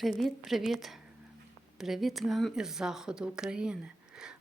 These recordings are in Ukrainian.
Привіт-привіт! Привіт вам із заходу України.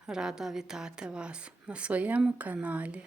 Рада вітати вас на своєму каналі.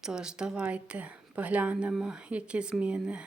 Тож, давайте поглянемо, які зміни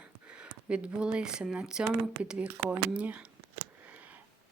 відбулися на цьому підвіконні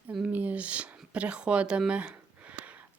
між приходами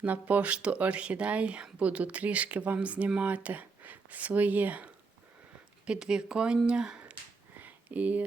на пошту орхідей. Буду трішки вам знімати свої підвіконня. І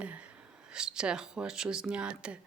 ще хочу зняти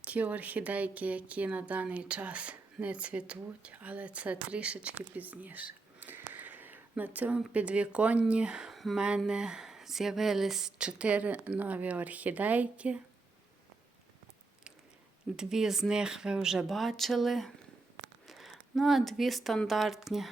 ті орхідейки, які на даний час не цвітуть, але це трішечки пізніше. На цьому підвіконні в мене з'явились чотири нові орхідейки. Дві з них ви вже бачили. Ну, а дві стандартні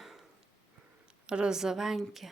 розовенькі.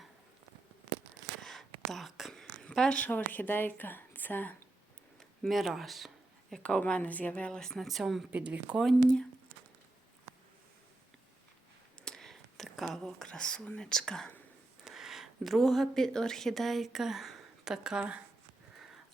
Так, перша орхідейка це міраж, яка у мене з'явилась на цьому підвіконні. Така о красунечка. Друга орхідейка така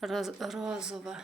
роз- розова,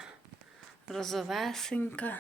розовесенька,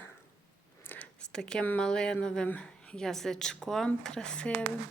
з таким малиновим язичком красивим,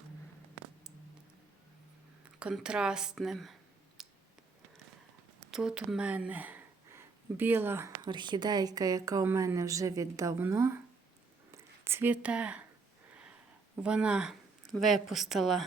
контрастним. Тут у мене біла орхідейка, яка у мене вже віддавно цвіте. Вона випустила,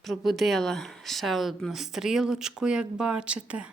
пробудила ще одну стрілочку, як бачите.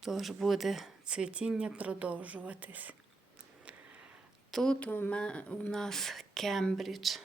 Тож буде цвітіння продовжуватись. Тут у, нас Кембридж.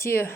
Ті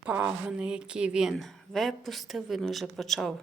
пагони, які він випустив, він вже почав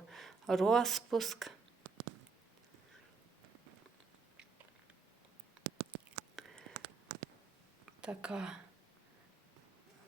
розпуск. Така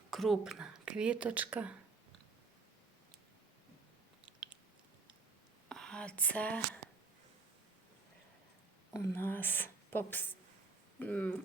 крупна квіточка. А це у нас попс...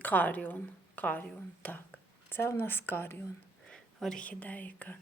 каріон. Каріон, так. Це у нас каріон, орхідейка.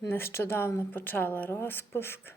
Нещодавно почала розпуск.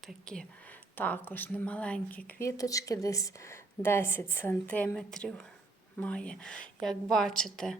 Такі також немаленькі квіточки, десь 10 сантиметрів має. Як бачите,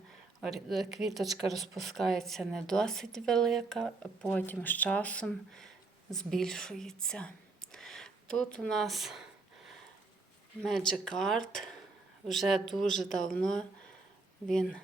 квіточка розпускається не досить велика, а потім з часом збільшується. Тут у нас Magic Art. Вже дуже давно він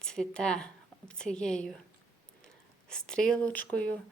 цвіте цією стрілочкою.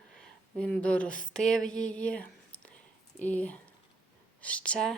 Він доростив її і ще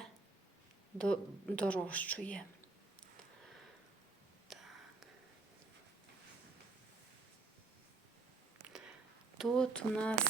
до- дорощує. Тут у нас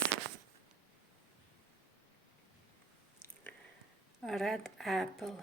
Red Apple.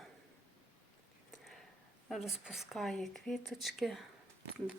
Розпускає квіточки,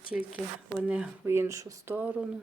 тільки вони в іншу сторону.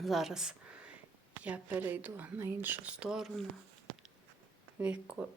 Зараз я перейду на іншу сторону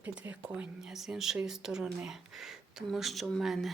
підвіконня з іншої сторони, тому що в мене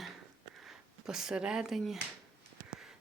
посередині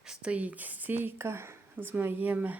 стоїть стійка з моїми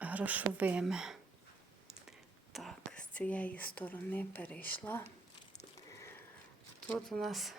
грошовими. Цієї сторони перейшла. Тут у нас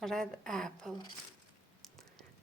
Red Apple.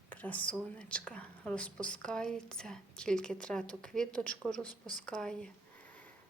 Красунечка розпускається, тільки трету квіточку розпускає.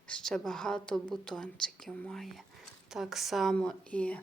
Ще багато бутончиків має. Так само і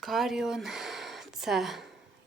Каріон. Це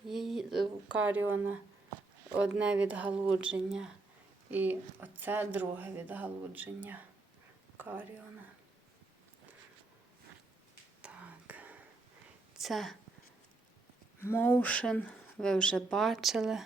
її Каріона одне відгалудження. І оце друге відгалудження Каріона. Так. Це Motion, ви вже бачили.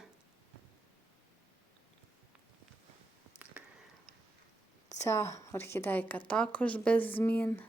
Ця орхідейка також без змін.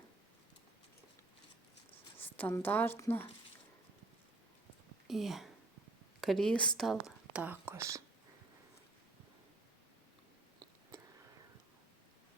Стандартно. І крістал також.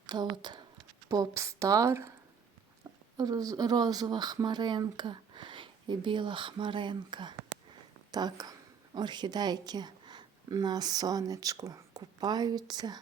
Та от Попстар розова хмаринка. і біла хмаринка. Так, орхідейки на сонечку купаються.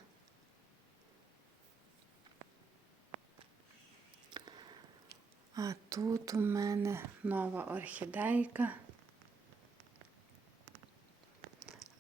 А тут у мене нова орхідейка.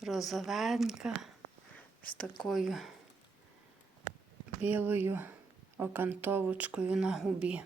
Розовенька з такою білою окантовочкою на губі.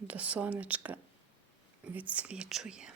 До сонечка відсвічує.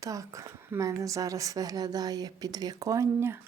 Так, в мене зараз виглядає підвіконня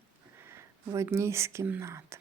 в одній з кімнат.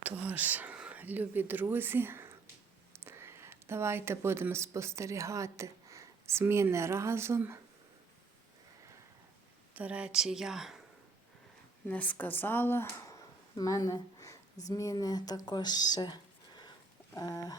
Тож, любі друзі, давайте будемо спостерігати зміни разом. До речі, я не сказала. У мене зміни також е,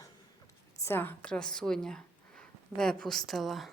ця красуня випустила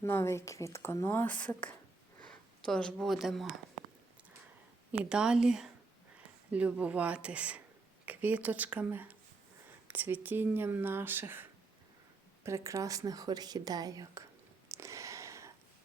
новий квітконосик. Тож будемо і далі любуватись квіточками, цвітінням наших прекрасних орхідейок.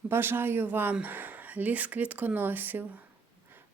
Бажаю вам ліс квітконосів,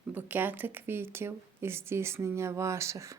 букети квітів і здійснення ваших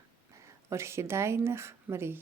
орхідейних мрій.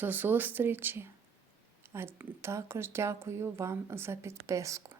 До зустрічі, а також дякую вам за підписку.